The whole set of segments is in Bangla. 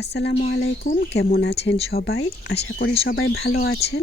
আসসালামু আলাইকুম, কেমন আছেন সবাই? আশা করি সবাই ভালো আছেন।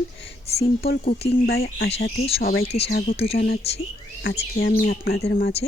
সিম্পল কুকিং বাই আশাতে সবাইকে স্বাগত জানাচ্ছি। আজকে আমি আপনাদের মাঝে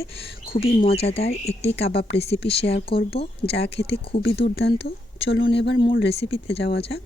খুবই মজাদার একটি কাবাব রেসিপি শেয়ার করব, যা খেতে খুবই দুর্দান্ত। চলুন এবার মূল রেসিপিতে যাওয়া যাক।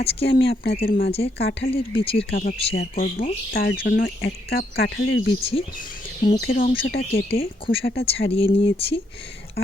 আজকে আমি আপনাদের মাঝে কাঁঠালের বিচির কাবাব শেয়ার করব। তার জন্য এক কাপ কাঁঠালের বিচি, মুখের অংশটা কেটে খোসাটা ছাড়িয়ে নিয়েছি।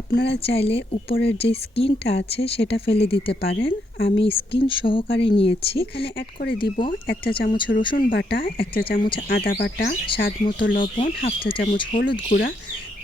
আপনারা চাইলে উপরের যে স্কিনটা আছে সেটা ফেলে দিতে পারেন। আমি স্কিন সহকারে নিয়েছি। এখানে অ্যাড করে দিব এক চা চামচ রসুন বাটা, এক চা চামচ আদা বাটা, স্বাদ মতো লবণ, হাফ চা চামচ হলুদ গুঁড়া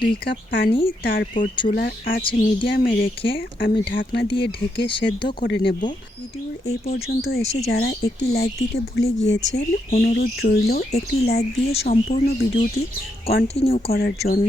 দুই কাপ পানি, তারপর চুলার আঁচ মিডিয়ামে রেখে আমি ঢাকনা দিয়ে ঢেকে সেদ্ধ করে নেব। ভিডিওর এই পর্যন্ত এসে যারা একটি লাইক দিতে ভুলে গিয়েছেন, অনুরোধ রইল একটি লাইক দিয়ে সম্পূর্ণ ভিডিওটি কন্টিনিউ করার জন্য।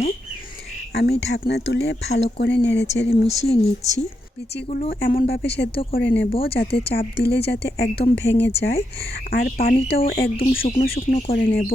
আমি ঢাকনা তুলে ভালো করে নেড়েচেড়ে মিশিয়ে নিচ্ছি। বিচিগুলো এমনভাবে সেদ্ধ করে নেব যাতে চাপ দিলে যাতে একদম ভেঙে যায়। আর পানিটাও একদম শুকনো শুকনো করে নেব।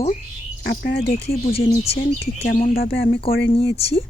আপনারা দেখেই বুঝে নিচ্ছেন ঠিক কেমনভাবে আমি করে নিয়েছি।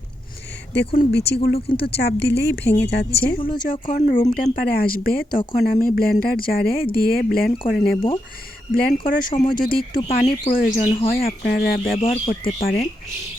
দেখুন, বিচিগুলো কিন্তু চাপ দিলেই ভেঙে যাচ্ছে। এগুলো যখন রুম টেম্পারে আসবে, তখন আমি ব্লেন্ডার জারে দিয়ে ব্লেন্ড করে নেব। ব্লেন্ড করার সময় যদি একটু পানির প্রয়োজন হয়, আপনারা ব্যবহার করতে পারেন।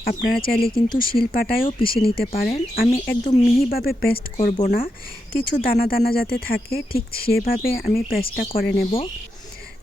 আপনারা চাইলে কিন্তু শিলপাটায়ও পিষে নিতে পারেন। আমি একদম মিহিভাবে পেস্ট করব না। কিছু দানা দানা যাতে থাকে, ঠিক সেভাবে আমি পেস্টটা করে নেব।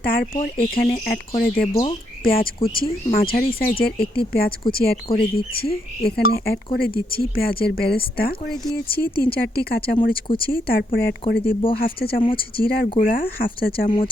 তারপর এখানে অ্যাড করে দেব পেঁয়াজ কুচি, মাঝারি সাইজের একটি পেঁয়াজ কুচি অ্যাড করে দিচ্ছি। এখানে অ্যাড করে দিচ্ছি পেঁয়াজের বেরেস্তা। করে দিয়েছি তিন চারটি কাঁচামরিচ কুচি, তারপরে অ্যাড করে দিব হাফ চা চামচ জিরার গুঁড়া, হাফ চা চামচ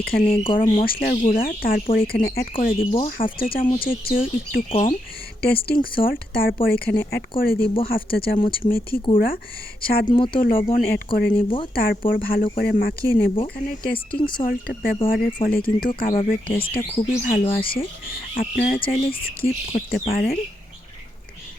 এখানে গরম মশলার গুঁড়া, তারপর এখানে অ্যাড করে দিব হাফ চা চামচের চেয়েও একটু কম। টেস্টিং সল্ট, তারপর এখানে অ্যাড করে দিব হাফ চা চামচ মেথি গুঁড়া, স্বাদ মতো লবণ অ্যাড করে নিব, তারপর ভালো করে মাখিয়ে নেব। এখানে টেস্টিং সল্ট ব্যবহারের ফলে কিন্তু কাবাবের টেস্টটা খুবই ভালো আসে। আপনারা চাইলে স্কিপ করতে পারেন।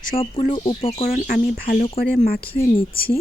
সবগুলো উপকরণ আমি ভালো করে মাখিয়ে নিচ্ছি।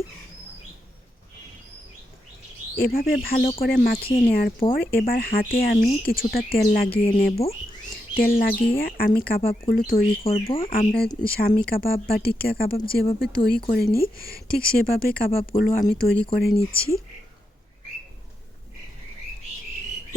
এভাবে ভালো করে মাখিয়ে নেওয়ার পর এবার হাতে আমি কিছুটা তেল লাগিয়ে নেব। তেল লাগিয়ে আমি কাবাবগুলো তৈরি করব। আমরা স্বামী কাবাব বা টিক্কা কাবাব যেভাবে তৈরি করে নিই, ঠিক সেভাবে কাবাবগুলো আমি তৈরি করে নিচ্ছি।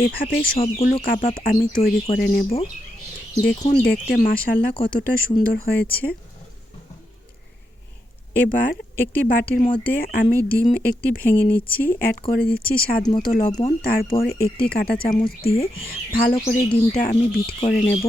এভাবে সবগুলো কাবাব আমি তৈরি করে নেব। দেখুন, দেখতে মাসাল্লা কতটা সুন্দর হয়েছে। এবার একটি বাটির মধ্যে আমি ডিম একটি ভেঙে নিচ্ছি অ্যাড করে দিচ্ছি স্বাদ মতো লবণ, তারপর একটি কাটা চামচ দিয়ে ভালো করে ডিমটা আমি বিট করে নেব।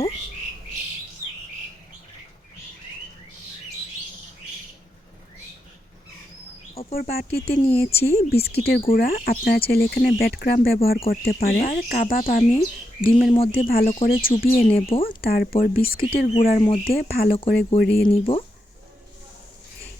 অপর বাটিতে নিয়েছি বিস্কিটের গুঁড়া, আপনারা চাইলে এখানে ব্যাটক্রাম ব্যবহার করতে পারে আর কাবাব আমি ডিমের মধ্যে ভালো করে চুবিয়ে নেব, তারপর বিস্কিটের গুঁড়ার মধ্যে ভালো করে গড়িয়ে নিব।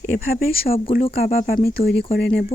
এভাবে সবগুলো কাবাব আমি তৈরি করে নেব।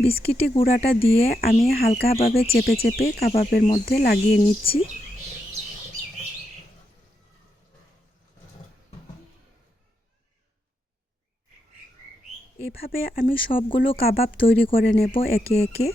বিস্কিটে গুঁড়াটা দিয়ে আমি হালকাভাবে চেপে চেপে কাবাবের মধ্যে লাগিয়ে নিচ্ছি। এভাবে আমি সবগুলো কাবাব তৈরি করে নেব একে একে।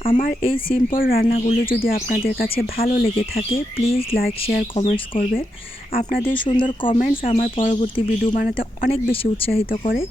আমার এই সিম্পল রান্নাগুলো যদি আপনাদের কাছে ভালো লেগে থাকে প্লিজ লাইক শেয়ার কমেন্টস করবেন। আপনাদের সুন্দর কমেন্টস আমার পরবর্তী ভিডিও বানাতে অনেক বেশি উৎসাহিত করে।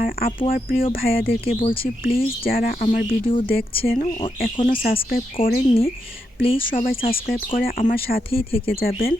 আর আপু আর প্রিয় ভাইয়াদেরকে বলছি প্লিজ যারা আমার ভিডিও দেখছেন এখনও সাবস্ক্রাইব করেননি প্লিজ সবাই সাবস্ক্রাইব করে আমার সাথেই থেকে যাবেন।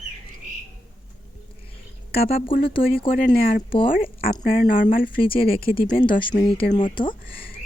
কাবাবগুলো তৈরি করে নেওয়ার পর আপনারা নর্মাল ফ্রিজে রেখে দিবেন দশ মিনিটের মতো।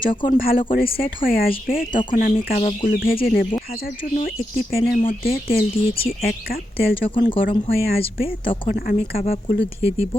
যখন ভালো করে সেট হয়ে আসবে, তখন আমি কাবাবগুলো ভেজে নেব। ভাজার জন্য একটি প্যানের মধ্যে তেল দিয়েছি এক কাপ। তেল যখন গরম হয়ে আসবে, তখন আমি কাবাবগুলো দিয়ে দিব।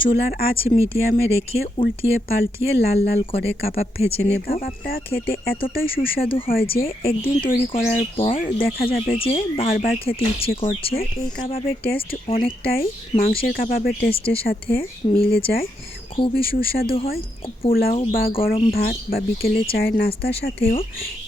চুলার আঁচ মিডিয়ামে রেখে উল্টিয়ে পাল্টিয়ে লাল লাল করে কাবাব ভেজে নেব। কাবাবটা খেতে এতটাই সুস্বাদু হয় যে একদিন তৈরি করার পর দেখা যাবে যে বারবার খেতে ইচ্ছে করছে। এই কাবাবের টেস্ট অনেকটাই মাংসের কাবাবের টেস্টের সাথে মিলে যায়। খুবই সুস্বাদু হয়। পোলাও বা গরম ভাত বা বিকেলে চায়ের নাস্তার সাথেও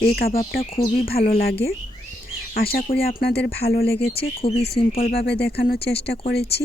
এই কাবাবটা খুবই ভালো লাগে। আশা করি আপনাদের ভালো লেগেছে। খুবই সিম্পলভাবে দেখানোর চেষ্টা করেছি।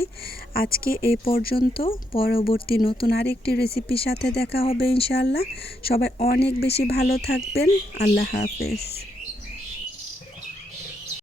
আজকে এই পর্যন্ত। পরবর্তী নতুন আরেকটি রেসিপির সাথে দেখা হবে ইনশাআল্লাহ। সবাই অনেক বেশি ভালো থাকবেন। আল্লাহ হাফেজ।